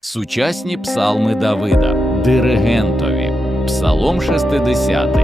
Сучасні псалми Давида, диригентові, Псалом 60,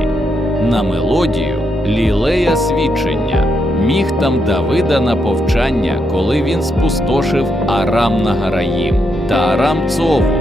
на мелодію Лілея свідчення, міхтам Давида на повчання, коли він спустошив Арам Нагараїм та Арам Цову.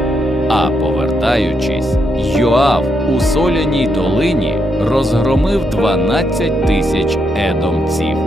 А повертаючись, Йоав у соляній долині розгромив 12 тисяч едомців.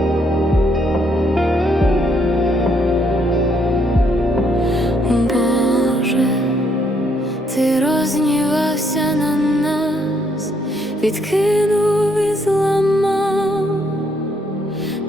Рознівався на нас, відкинув і зламав,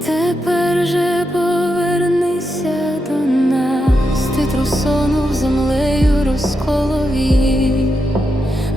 тепер же повернися до нас, ти трусонув землею розколов її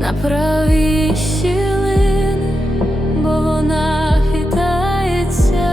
на правій щілини, бо вона хитається.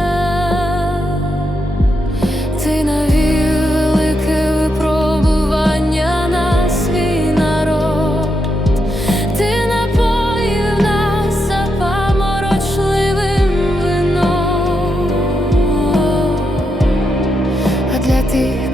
Ти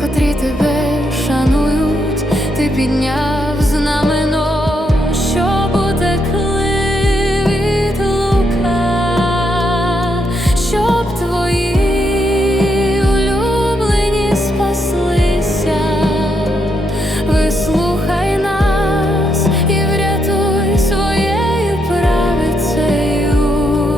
котрі тебе шанують, ти підняв знамено,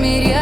media.